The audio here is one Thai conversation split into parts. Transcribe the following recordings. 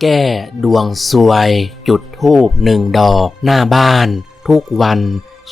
แก้ดวงซวย จุดทูบหนึ่งดอก หน้าบ้าน ทุกวัน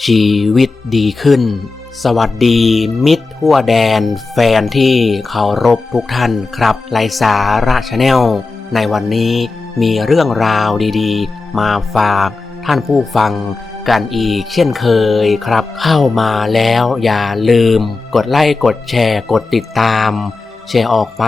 ชีวิตดีขึ้น สวัสดีมิตรทั่วแดน แฟนที่เคารพทุกท่านครับไลสาระชาแนล ในวันนี้มีเรื่องราวดีๆ มาฝากท่านผู้ฟังกันอีกเช่นเคยครับ เข้ามาแล้วอย่าลืม กดไลค์กดแชร์กดติดตาม แชร์ออกไป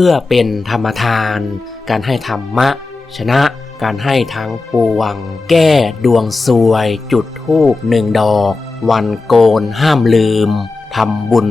พื่อเป็นธรรมทาน การให้ธรรมะ ชนะการให้ทั้งปวง แก้ดวงซวย จุดทูบหนึ่งดอก วันโกนห้ามลืมทำบุญ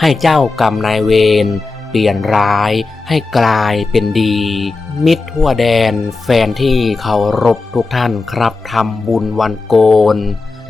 ให้เจ้ากรรมนายเวร เปลี่ยนร้ายให้กลายเป็นดี มิตรทั่วแดนแฟนที่เคารพทุกท่านครับทำบุญวันโกน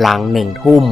หลังหนึ่งทุ่ม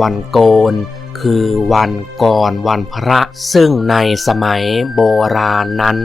วันโกน คือวันก่อนวันพระ ซึ่งในสมัยโบราณนั้น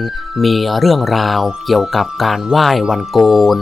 มีเรื่องราวเกี่ยวกับการไหว้วันโกน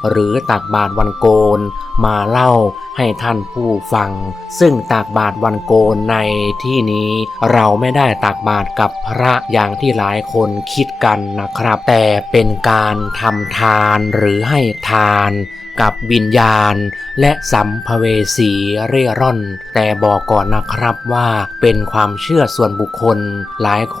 หรือตักบาตรวันโกนมาเล่าให้ท่านผู้ฟัง ซึ่งตักบาตรวันโกนในที่นี้เราไม่ได้ตักบาตรกับพระอย่างที่หลายคนคิดกันนะครับ แต่เป็นการทำทานหรือให้ทานกับวิญญาณและสัมภเวสีเร่ร่อน แต่บอกก่อนนะครับว่าเป็นความเชื่อส่วนบุคคล หลายค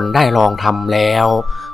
นได้ลองทำแล้ว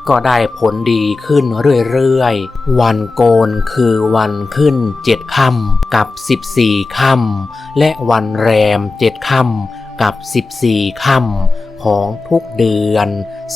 ก็ได้ผลดีขึ้นเรื่อยๆ วันโกนคือวันขึ้นเจ็ดค่ำกับ14ค่ำและวันแรมเจ็ดค่ำกับ14ค่ำของทุกเดือน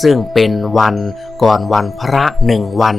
ซึ่งเป็นวันก่อนวันพระหนึ่งวัน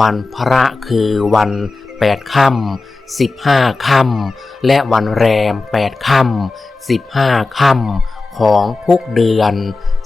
วันพระคือวันแปดค่ำสิบห้าค่ำและวันแรมแปดค่ำสิบห้าค่ำ ของทุกเดือน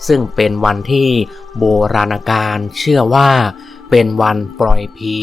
ซึ่งเป็นวันที่โบราณการเชื่อว่า เป็นวันปล่อยผี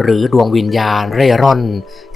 หรือดวงวิญญาณเร่ร่อน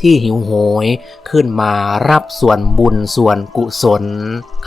ที่หิวโหยขึ้นมารับส่วนบุญส่วนกุศล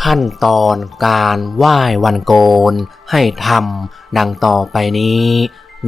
ขั้นตอนการไหว้วันโกน ให้ทำดังต่อไปนี้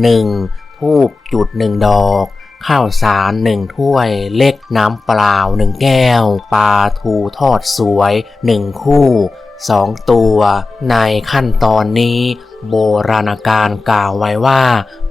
1. ทูบจุดหนึ่งดอก ข้าวสารหนึ่งถ้วย เล็กน้ำเปล่าหนึ่งแก้ว ปลาทูทอดสวยหนึ่งคู่สองตัว ในขั้นตอนนี้ โบราณการกล่าวไว้ว่า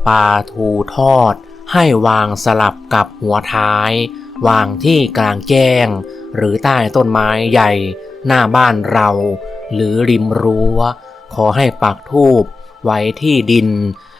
ปลาทูทอด ให้วางสลับกับหัวท้าย วางที่กลางแจ้ง หรือใต้ต้นไม้ใหญ่ หน้าบ้านเรา หรือริมรั้ว ขอให้ปักทูบไว้ที่ดิน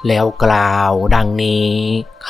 แล้วกล่าวดังนี้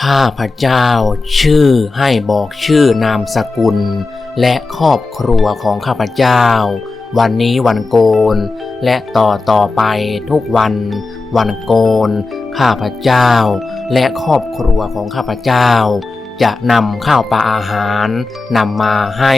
ข้าพระเจ้าชื่อให้บอกชื่อนามสกุล และครอบครัวของข้าพเจ้า วันนี้วันโกน และต่อต่อไปทุกวัน วันโกน ข้าพเจ้า และครอบครัวของข้าพเจ้า จะนำข้าวปลาอาหารนำมาให้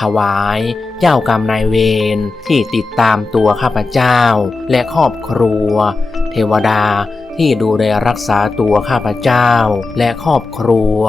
ถวายเจ้ากรรมนายเวรที่ติดตามตัวข้าพเจ้า และครอบครัว เทวดา ที่ดูแลรักษาตัวข้าพเจ้า และครอบครัว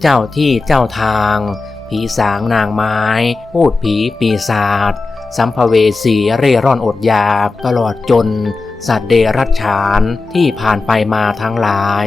เจ้าที่เจ้าทาง ผีสางนางไม้ พูดผีปีศาจสัมภเวสีเร่ร่อนอดอยากตลอดจน สัตว์เดรัจฉานที่ผ่านไปมาทั้งหลาย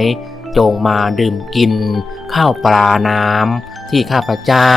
จงมาดื่มกิน ข้าวปลาน้ำ ที่ข้าพเจ้า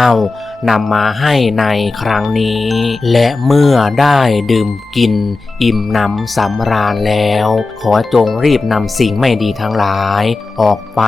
นำมาให้ในครั้งนี้ และเมื่อได้ดื่มกิน อิ่มน้ำสำราญแล้ว ขอจงรีบนำสิ่งไม่ดีทั้งหลาย ออกไป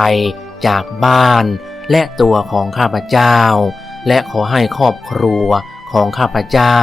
จากบ้าน และตัวของข้าพเจ้า และขอให้ครอบครัว ของข้าพเจ้า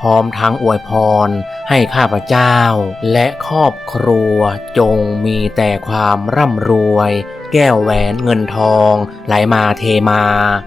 พร้อมทั้งอวยพรให้ข้าพเจ้า และครอบครัวจงมีแต่ความร่ำรวย แก้วแหวนเงินทอง ไหลมาเทมา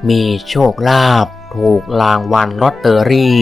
มีโชคลาภถูกรางวัลลอตเตอรี่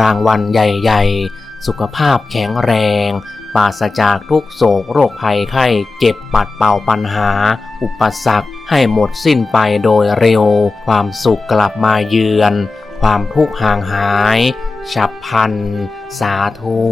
รางวัลใหญ่ ๆ สุขภาพแข็งแรงปราศจากทุกโศกโรคภัยไข้เจ็บปัดเป่าปัญหา อุปสรรคให้หมดสิ้นไปโดยเร็ว ความสุขกลับมาเยือน ความทุกข์ห่างหาย ฉับพลัน สาธุ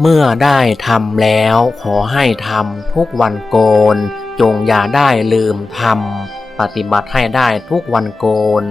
เมื่อได้ทำแล้วขอให้ทำทุกวันโกน จงอย่าได้ลืมทำปฏิบัติให้ได้ทุกวันโกน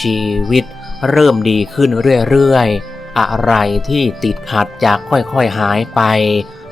ชีวิตเริ่มดีขึ้นเรื่อยๆ อะไรที่ติดขัดจากค่อยๆหายไป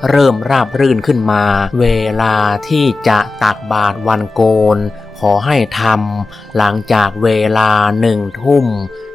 เริ่มราบรื่นขึ้นมา เวลาที่จะตักบาตรวันโกน ขอให้ทำหลังจากเวลาหนึ่งทุ่ม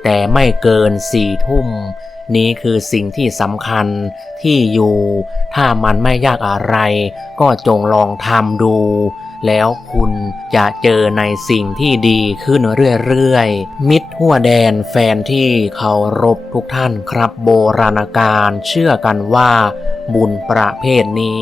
แต่ไม่เกินสี่ทุ่ม นี้คือสิ่งที่สำคัญที่อยู่ ถ้ามันไม่ยากอะไร ก็จงลองทำดู แล้วคุณจะเจอในสิ่งที่ดีขึ้นเรื่อยๆ มิตรหัวแดนแฟนที่เคารพทุกท่านครับโบราณการเชื่อกันว่า บุญประเภทนี้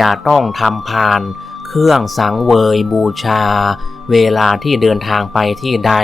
จะต้องทำผ่าน เครื่องสังเวยบูชา เวลาที่เดินทางไปที่ใด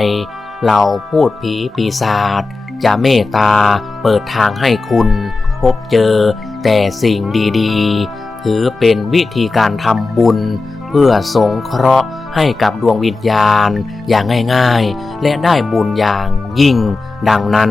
เราพูดผีปีศาจจะเมตตาเปิดทางให้คุณพบเจอแต่สิ่งดีๆ ถือเป็นวิธีการทำบุญ เพื่อสงเคราะห์ให้กับดวงวิญญาณอย่างง่ายๆ และได้บุญอย่างยิ่ง ดังนั้น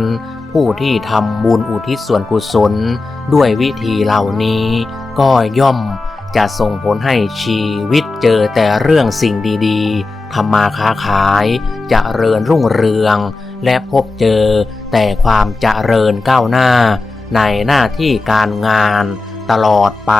ผู้ที่ทำบุญอุทิศส่วนกุศล ด้วยวิธีเหล่านี้ก็ย่อม จะส่งผลให้ชีวิตเจอแต่เรื่องสิ่งดีๆทำมาค้าขายจเจริญรุ่งเรือง และพบเจอแต่ความจเจริญก้าวหน้า ในหน้าที่การงานตลอดไป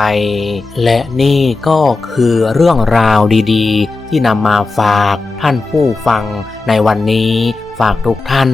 และนี่ก็คือเรื่องราวดีๆ ที่นำมาฝากท่านผู้ฟังในวันนี้ ฝากทุกท่าน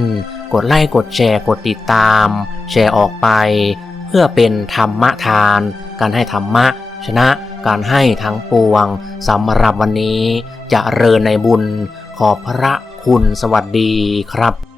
กดไลค์กดแชร์กดติดตาม แชร์ออกไป เพื่อเป็นธรรมทาน การให้ธรรมะชนะ การให้ทั้งปวงสำหรับวันนี้จะเริญในบุญขอบพระคุณสวัสดีครับ